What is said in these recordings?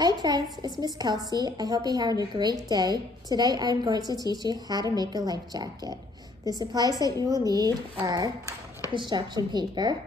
Hi friends, it's Miss Kelsey. I hope you're having a great day. Today I'm going to teach you how to make a life jacket. The supplies that you will need are construction paper.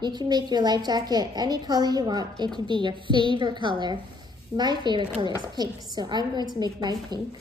You can make your life jacket any color you want. It can be your favorite color. My favorite color is pink, so I'm going to make mine pink.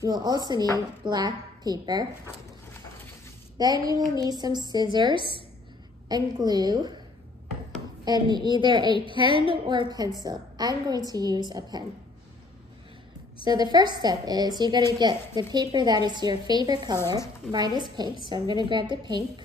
You will also need black paper. Then you will need some scissors and glue and either a pen or a pencil. I'm going to use a pen. So the first step is you're gonna get the paper that is your favorite color. Mine is pink, so I'm gonna grab the pink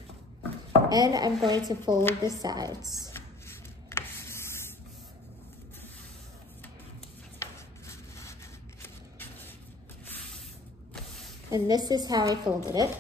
and I'm going to fold the sides. And this is how I folded it.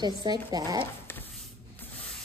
Just like that.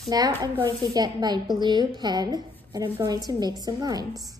Now I'm going to get my blue pen and I'm going to make some lines.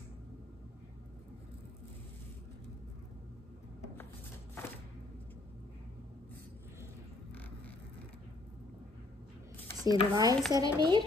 See the lines that I made?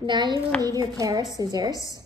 Now you will need your pair of scissors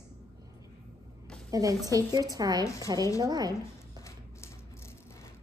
and then take your time cutting the line.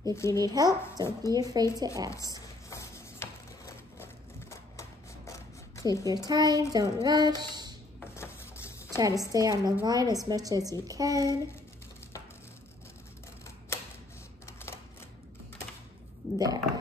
If you need help, don't be afraid to ask. Take your time, don't rush. Try to stay on the line as much as you can. There.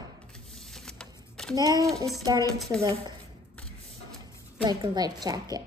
Now it's starting to look like a life jacket.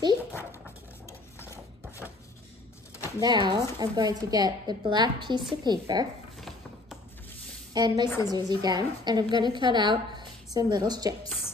See? Now I'm going to get the black piece of paper and my scissors again, and I'm going to cut out some little strips.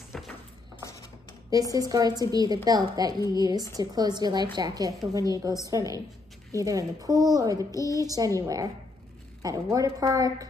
This is going to be the belt that you use to close your life jacket for when you go swimming, either in the pool or the beach, anywhere, at a water park.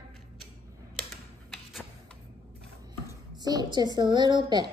See, just a little bit.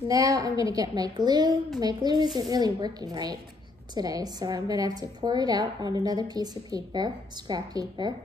Now I'm gonna get my glue. My glue isn't really working right today, so I'm gonna have to pour it out on another piece of paper, scrap paper.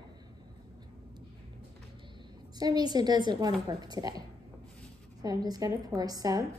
some reason it doesn't wanna work today. So I'm just going to pour some.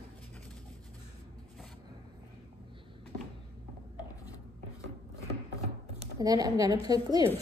And then I'm going to put glue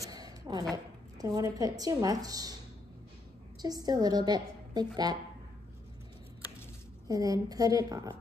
on it. Don't want to put too much, just a little bit like that. And then put it on.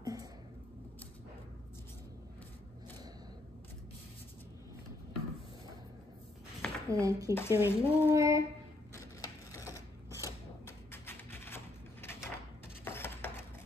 And then keep doing more.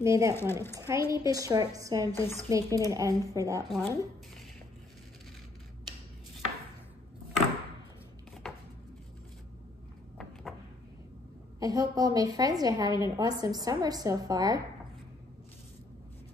Made that one a tiny bit short, so I'm just making an end for that one. I hope all my friends are having an awesome summer so far.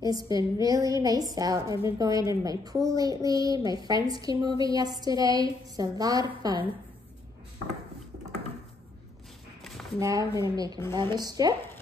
It's been really nice out. I've been going in my pool lately. My friends came over yesterday. It's a lot of fun. Now I'm gonna make another strip.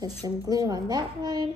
Put some glue on that one.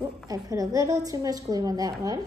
Oh, I put a little too much glue on that one.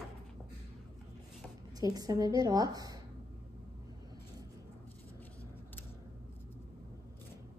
Take some of it off.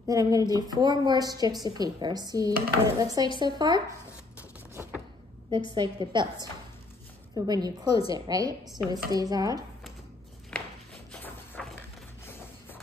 Then I'm gonna do four more strips of paper. See what it looks like so far? Looks like the belt for when you close it, right? So it stays on.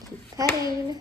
Keep cutting.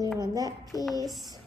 Glue on that piece.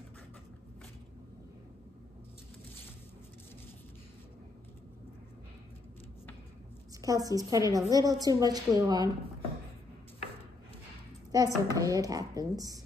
Kelsey's putting a little too much glue on. That's okay, it happens.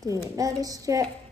Do another strip.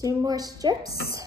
Two more strips.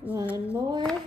One more.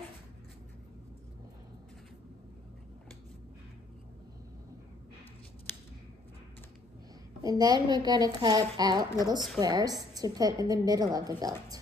And then we're going to cut out little squares to put in the middle of the belt.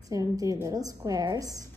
So I'm do little squares.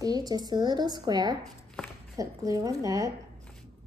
See, just a little square. Put glue on that.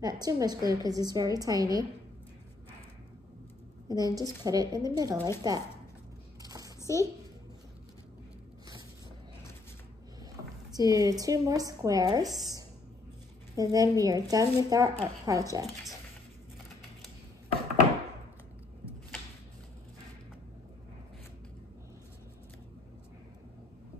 Not too much glue because it's very tiny. And then just put it in the middle like that. See? Do two more squares. And then we are done with our art project.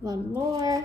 One more.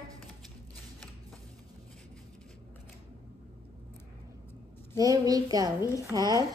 There we go. We have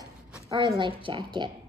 our life jacket.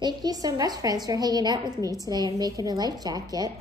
Thank you so much, friends, for hanging out with me today and making a life jacket.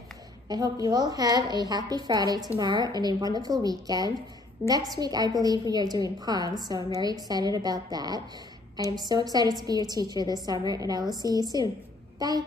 I hope you all have a happy Friday tomorrow and a wonderful weekend. Next week, I believe we are doing ponds, so I'm very excited about that. I am so excited to be your teacher this summer, and I will see you soon. Bye.